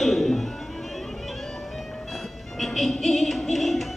Thank you.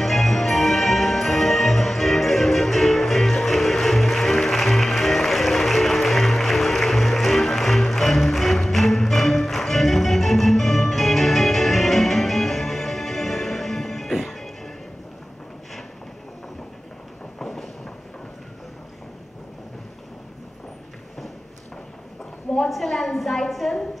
Motel and Tzeitel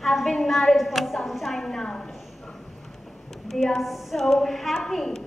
have been married for some time now. They are so happy.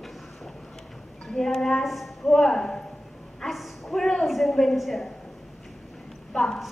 They are as poor as squirrels in winter. But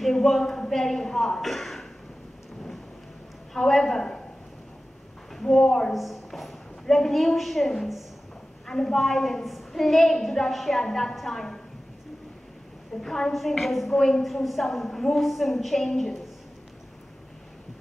they work very hard. However, wars, revolutions, and violence plagued Russia at that time. The country was going through some gruesome changes.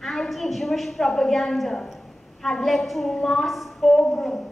Anti-Jewish propaganda had led to mass pogrom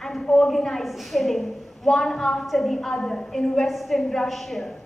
and organized killing, one after the other, in Western Russia.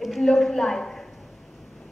It looked like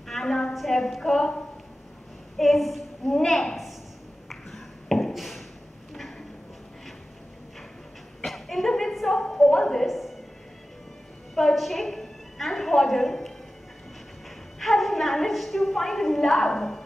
Anatevka is next. In the midst of all this, And Hodel have managed to find love.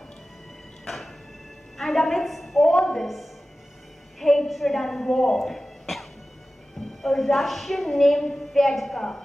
And amidst all this hatred and war, a Russian named Fedka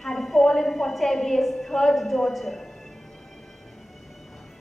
had fallen for Tevye's third daughter.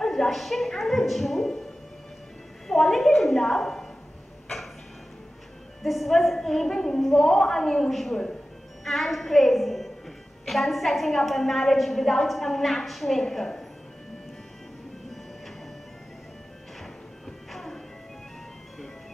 A Russian and a Jew falling in love? This was even more unusual and crazy than setting up a marriage without a matchmaker.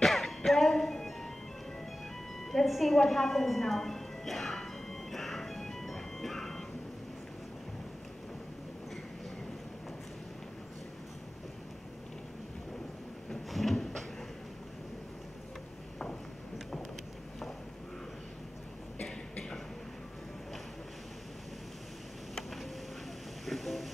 Well, let's see what happens now.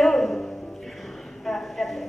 Afternoon. Uh, Dr.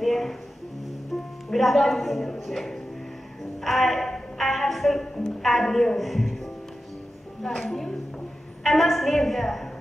Good afternoon. I I have some bad news. Bad news? I must leave here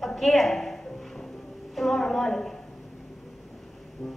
for Kiev tomorrow morning.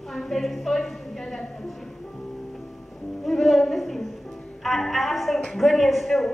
I'm very sorry to hear that, Pachi. We will all miss you. I, I have some good news too,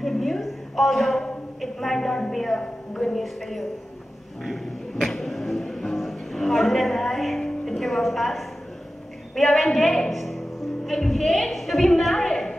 Good news? although it might not be a good news for you. Harlan and I, the two of us, we are engaged Engaged? to be married.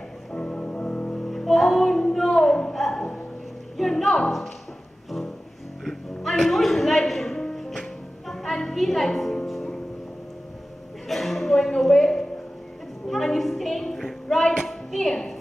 Oh no, uh, you're not. I know you like him, and he likes you. You're going away, and you staying right here.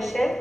For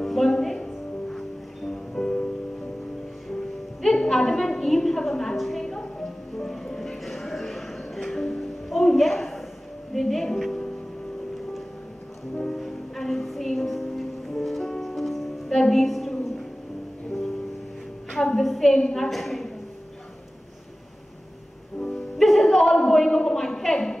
going over my head.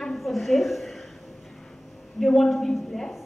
And for this, they want to be blessed?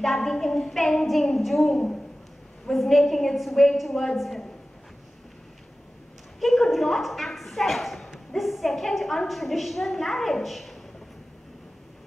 That the impending doom was making its way towards him. He could not accept this second untraditional marriage.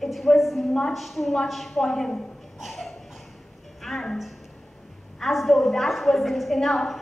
It was much too much for him. And as though that wasn't enough,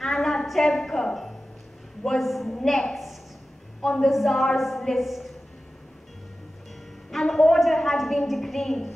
Anatevka was next on the Tsar's list. An order had been decreed,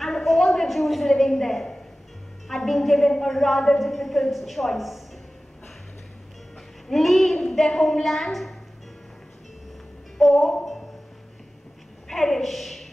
and all the Jews living there had been given a rather difficult choice. Leave their homeland or perish.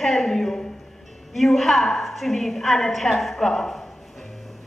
Tell you, you have to leave Anatevka.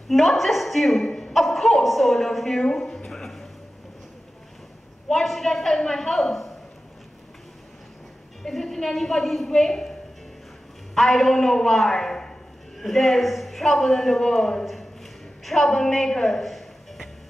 Not just you, of course all of you. Why should I sell my house? Is it in anybody's way? I don't know why. There's trouble in the world. Troublemakers.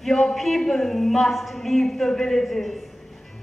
Your people must leave the villages.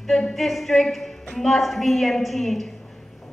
The district must be emptied.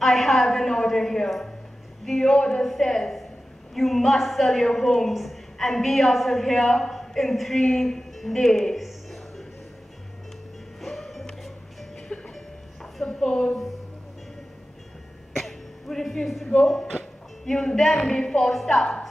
I have an order here. The order says you must sell your homes and be out of here in three days. Suppose we refuse to go? You'll then be forced out.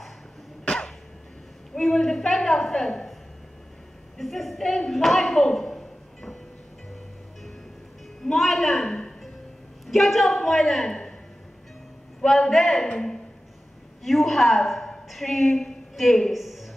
We will defend ourselves. This is still my home. My land. Get off my land. Well then, you have three days.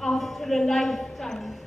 After a lifetime.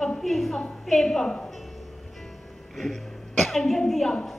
A piece of paper. And get the out.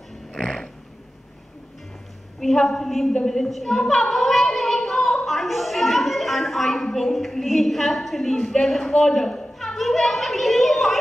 We have to leave the village. No, Papa, where did he go? I shouldn't and I won't leave. We have to leave. There's an order. Papa, where did he go?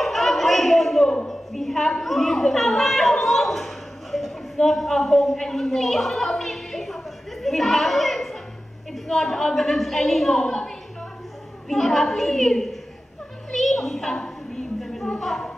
I don't know. We have to leave the village. Papa, It's not our home please anymore. help me. This We is have- our It's not our village anymore. We have to leave. Please. We have to leave the village.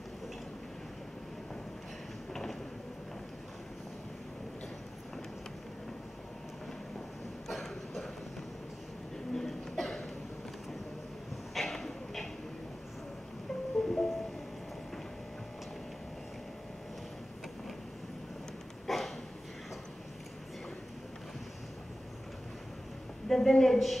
The village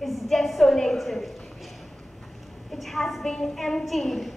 is desolated. It has been emptied.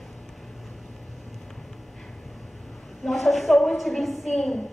Not a soul to be seen.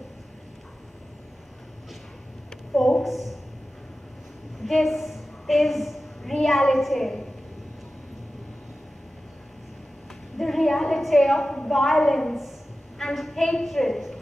Folks, this is reality. The reality of violence and hatred.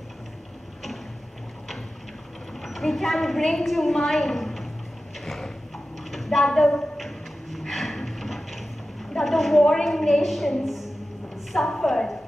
We can bring to mind that the that the warring nations suffered.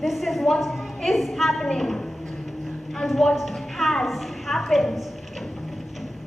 This is what is happening and what has happened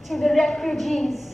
to the refugees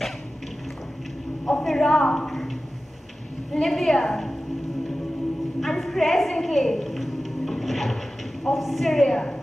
of Iraq, Libya, and presently of Syria.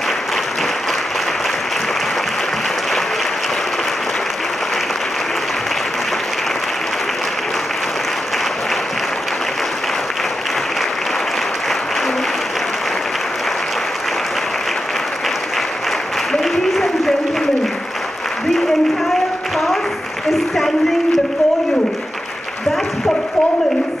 Performance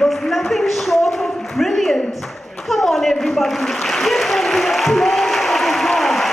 was nothing short of brilliant. Come on, everybody. Give them the applause that they deserve.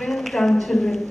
Well done, children.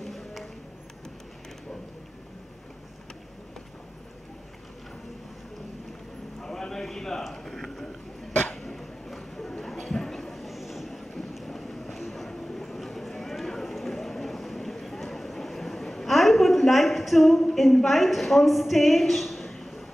I would like to invite on stage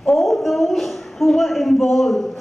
all those who were involved.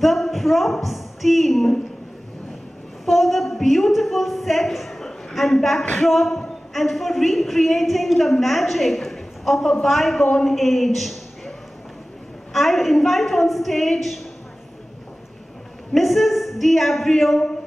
The props team for the beautiful set and backdrop and for recreating the magic of a bygone age. I invite on stage Mrs. D'Abrio.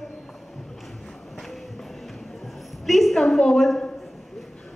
Please come forward.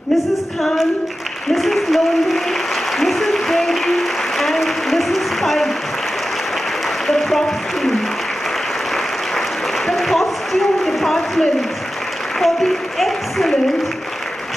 Mrs. Khan, Mrs. Londi, Mrs. Brady, and Mrs. Pike, the props team the costume department for the excellent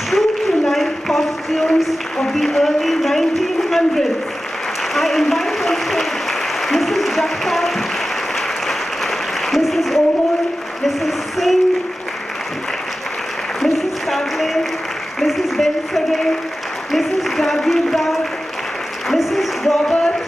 true-to-life costumes of the early 1900s. I invite stage Mrs. Jagtap, Mrs. Owen, Mrs. Singh, Mrs. Sagle, Mrs. Bensare, Mrs. Jagirdar, Mrs. Robert,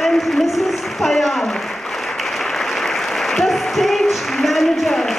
and Mrs. Fayal the stage managers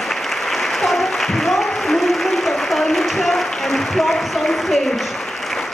for the prompt movement of furniture and props on stage,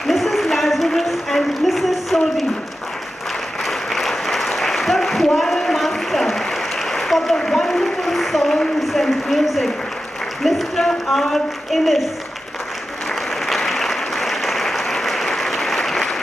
Mrs. Lazarus and Mrs. Sodi. The choir master for the wonderful songs and music, Mr. R. Innes.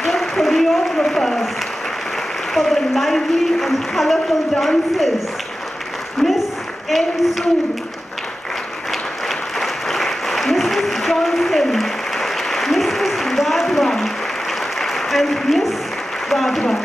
The choreographers for the lively and colorful dances, Miss N. Sood, Mrs. Johnson, Mrs. Wadhwa, and Miss Wadhwa.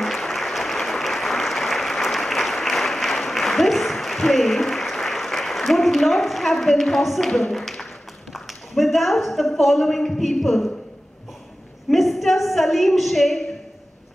This play would not have been possible without the following people. Mr. Salim Sheikh,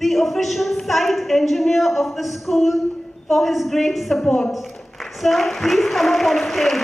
the official site engineer of the school, for his great support. Sir, please come up on stage.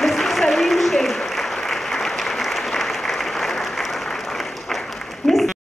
Mr. Salim Sheikh.